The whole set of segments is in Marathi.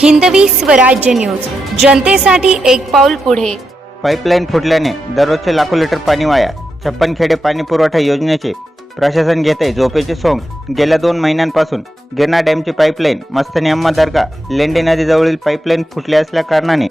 हिंदवी स्वराज्य न्यूज. जनतेसाठी एक पाऊल पुढे. पाईपलाईन फुटल्याने दररोजचे लाखो लिटर पाणी वाया. छप्पन खेडे पाणी पुरवठा योजनेचे प्रशासन घेते झोपेचे सोंग. गेल्या दोन महिन्यांपासून गिरणा डॅमची पाईपलाईन मस्तनी अम्मा दर्गा लेंडे नदीजवळील पाईपलाईन फुटली असल्या कारणाने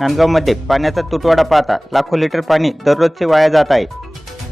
नांदगावमध्ये पाण्याचा तुटवडा पाहता लाखो लिटर पाणी दररोजचे वाया जात आहे.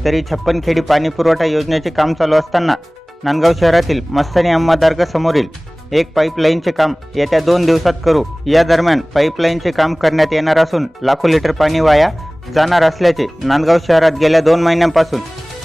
तरी छप्पन खेडी पाणी पुरवठा योजनेचे काम चालू असताना नांदगाव शहरातील मस्तानी अम्मा दर्गा समोरील एक पाईपलाईनचे काम येत्या दोन दिवसात करू. या दरम्यान पाईपलाईनचे काम करण्यात येणार असून लाखो लिटर पाणी वाया जाणार असल्याचे नांदगाव शहरात गेल्या दोन महिन्यांपासून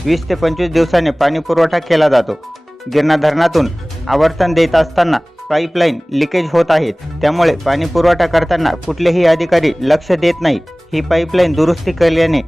वीस ते पंचवीस दिवसाने पाणी पुरवठा केला जातो. गिरणा धरणातून आवर्तन देत असताना पाईपलाईन लिकेज होत आहेत. त्यामुळे पाणी पुरवठा करताना कुठलेही अधिकारी लक्ष देत नाही ही पाईपलाईन दुरुस्ती केल्याने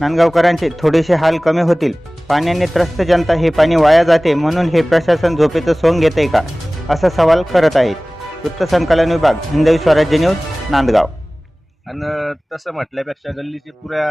नांदगावकरांचे थोडेसे हाल कमी होतील. पाण्याने त्रस्त जनता हे पाणी वाया जाते म्हणून हे प्रशासन झोपेचं सोंग घेते का? असा सवाल करत आहेत. वृत्तसंकलन विभाग हिंदवी स्वराज्य न्यूज नांदगाव. आणि तसं म्हटल्यापेक्षा गल्लीची पुऱ्या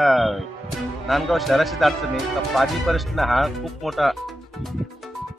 नांदगाव शहराचीच अडचण आहे. तर पाणी प्रश्न हा खूप मोठा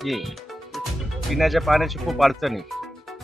हे पिण्याच्या पाण्याची खूप अडचण आहे.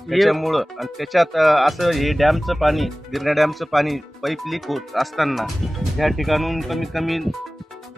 त्याच्यामुळं आणि त्याच्यात असं हे डॅमचं पाणी गिरणा डॅमचं पाणी पाईप लीक होत असताना ह्या ठिकाणून कमीत कमी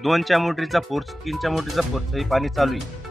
दोनच्या मोटरीचा फोर्स तीनच्या मोटरीचा फोर्स हे पाणी चालू आहे.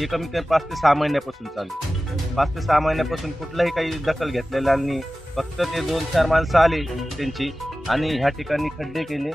हे कमी ते पाच ते सहा महिन्यापासून चालू पाच ते सहा महिन्यापासून कुठलाही काही दखल घेतलेला नाही. फक्त ते दोन चार माणसं आले त्यांची आणि ह्या ठिकाणी खड्डे केले.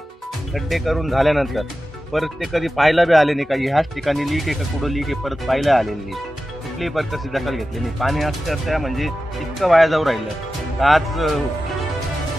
खड्डे करून झाल्यानंतर परत ते कधी पाहायला बी आले नाही का? ह्याच ठिकाणी लीक आहे का? कुठं लीक आहे? परत पाहायला आलेली नाही. कुठलीही प्रकारची दखल घेतली नाही. पाणी अक्षरशः म्हणजे इतकं वाया जाऊ राहिलं. तर आज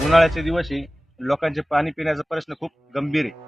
उन्हाळ्याचे दिवस लोकांचे पाणी पिण्याचा प्रश्न खूप गंभीर आहे.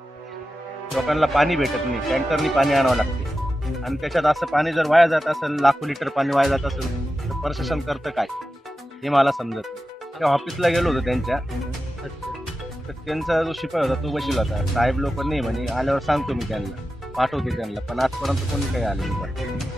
लोकांना पाणी भेटत नाही. टँकरनी पाणी आणावं लागते. आणि त्याच्यात असं पाणी जर वाया जात असेल लाखो लिटर पाणी वाया जात असेल तर प्रशासन करतं काय? हे मला समजत नाही. त्या ऑफिसला गेलो होतो त्यांच्या. तर त्यांचा जो शिपाई होता तो बशील होता. साहेब लोक नाही म्हणे आल्यावर सांगतो मी त्यांना. पाठवते त्यांना. पण आजपर्यंत कोणी काही आले नाही.